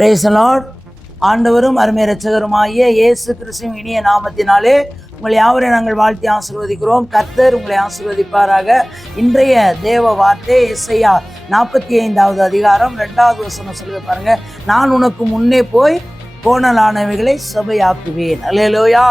பிரேசலாட் ஆண்டவரும் அருமை ரச்சகருமாகிய இயேசு கிறிஸ்துவின் இனிய நாமத்தினாலே உங்களை யாவரை நாங்கள் வாழ்த்தி ஆசிர்வதிக்கிறோம். கர்த்தர் உங்களை ஆசீர்வதிப்பாராக. இன்றைய தேவ வார்த்தை எஸ்ஐயா நாற்பத்தி ஐந்தாவது அதிகாரம் ரெண்டாவது வசனம் சொல்லுங்க பாருங்க. நான் உனக்கு முன்னே போய் கோணலானவைகளை சபையாக்குவேன். அல்லேலூயா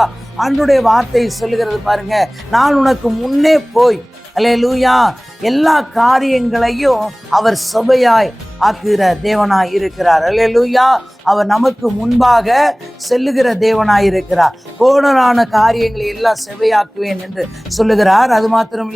அன்றுடைய வார்த்தை சொல்லுகிறது பாருங்க. நான் உனக்கு முன்னே போய் அல்லேலூயா. எல்லா காரியங்களையும் அவர் சபையாய் ஆக்குகிற தேவனாய் இருக்கிறார். அல்லேலூயா. அவர் நமக்கு முன்பாக செல்லுகிற தேவனாய் இருக்கிறார். கோணலான காரியங்களை எல்லாம் செவையாக்குவேன் என்று சொல்லுகிறார். அது மாத்திரம்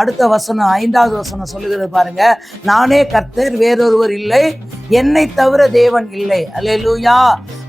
அடுத்த வசனம் ஐந்தாவது வசனம் சொல்லுகிறது பாருங்க. நானே கர்த்தர் வேறொருவர் இல்லை. என்னை தவிர தேவன் இல்லை. அல்லேலூயா.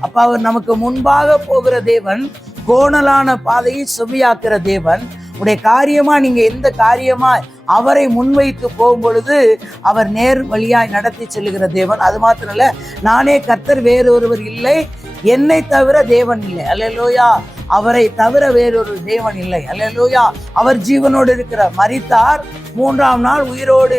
அப்ப அவர் நமக்கு முன்பாக போகிற தேவன் கோணலான பாதையை செவியாக்குற தேவன் உடைய காரியமா நீங்க எந்த காரியமா அவரை முன்வைத்து போகும் பொழுது அவர் நேர் வழியாய் நடத்தி செல்லுகிற தேவன். அது மாத்திரம் இல்ல நானே கர்த்தர் வேறொருவர் இல்லை. என்னை தவிர தேவன் இல்லை. அல்லேலூயா. அவரை தவிர வேறொரு தேவன் இல்லை. அல்லேலூயா. அவர் ஜீவனோடு இருக்கிறார் மறித்தார் மூன்றாம் நாள் உயிரோடு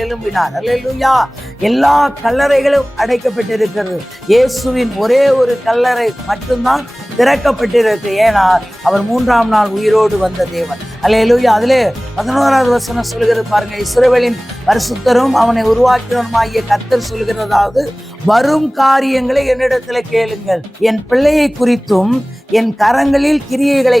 எழும்பினார். அல்லேலூயா. எல்லா கல்லறைகளும் அடைக்கப்பட்டிருக்கிறது. இயேசுவின் ஒரே ஒரு கல்லறை மட்டும்தான் திறக்கப்பட்டிருக்கு. ஏன்னா அவர் மூன்றாம் நாள் உயிரோடு வந்த தேவன். அல்லேலூயா அதிலே பதினோராவது வசனம் சொல்கிறது பாருங்க இஸ்ரேவேலின் பரிசுத்தரும் அவனை உருவாக்கினருமாகிய கத்தர் சொல்கிறதாவது வரும் காரியங்களை என்னிடத்துல கேளுங்கள். என் பிள்ளையை குறித்தும் என் கரங்களில் கிரியைகளை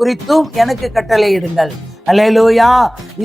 குறித்தும் எனக்கு கட்டளையிடுங்கள். அலையலூயா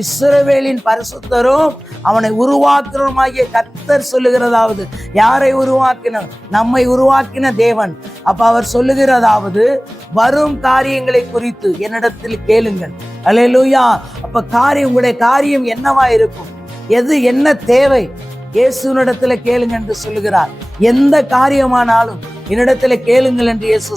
இஸ்ரவேலின் பரிசுத்தரும் அவனை உருவாக்குறதுமாகிய கர்த்தர் சொல்லுகிறதாவது யாரை உருவாக்கின நம்மை உருவாக்கின தேவன். அப்ப அவர் சொல்லுகிறதாவது வரும் காரியங்களை குறித்து என்னிடத்தில் கேளுங்கள். அலையலூயா அப்ப காரியம் உங்களுடைய காரியம் என்னவா இருக்கும்? எது என்ன தேவை? இயேசுனிடத்துல கேளுங்க என்று சொல்லுகிறார். எந்த காரியமானாலும் என்னிடத்துல கேளுங்கள் என்று இயேசு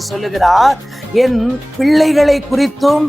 சொல்லுகிறார். என் பிள்ளைகளை குறித்தும்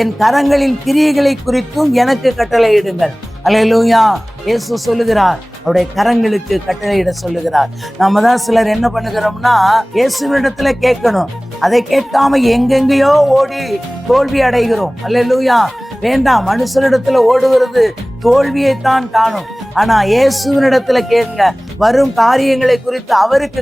என் கரங்களின் கிரியைகளை குறித்தும் எனக்கு கட்டளையிடுங்கள். அலையலூயா இயேசு சொல்லுகிறார். அவருடைய கரங்களுக்கு கட்டளையிட சொல்லுகிறார். நாம தான் சிலர் என்ன பண்ணுகிறோம்னா இயேசுவிடத்துல கேட்கணும். அதை கேட்காம எங்கெங்கேயோ ஓடி தோல்வி அடைகிறோம். அல்லேலூயா வேண்டாம் மனுஷனிடத்துல ஓடுகிறது. தோல்வியைத்தான் காணும். ஆனா இயேசுவினிடத்துல கேளுங்க வரும் காரியங்களை குறித்து அவருக்கு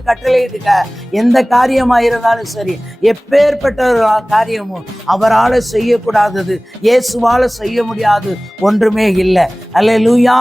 கட்டளையிடுங்க எந்த காரியமா இருந்தாலும் சரி எப்பேற்பட்ட ஒரு காரியமும் அவரால் செய்யக்கூடாதது இயேசுவால செய்ய முடியாது ஒன்றுமே இல்லை. அல்ல லூயா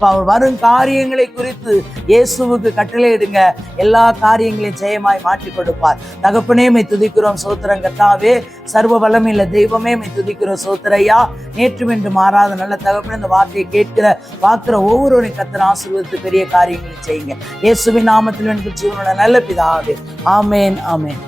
வரும் காரியங்களை குறித்து இயேசுவுக்கு கட்டளையிடுங்க. எல்லா காரியங்களையும் ஜெயமாய் மாற்றி கொடுப்பார். தகப்பனே மை துதிக்கிறோம் சோத்திரம் கத்தாவே சர்வ வல்லமையுள்ள தெய்வமே மை துதிக்கிறோம் சோத்திரையா. நேற்று என்று மாறாத நல்ல தகப்பனே இந்த வார்த்தையை கேட்கிற பார்க்கிற ஒவ்வொருவரையும் கத்தர் ஆசீர்வதித்து பெரிய காரியங்களை செய்யுங்க. இயேசுவின் நாமத்தில் எனக்கு ஜீவனோட நல்ல பிதாவே. ஆமேன் ஆமேன்.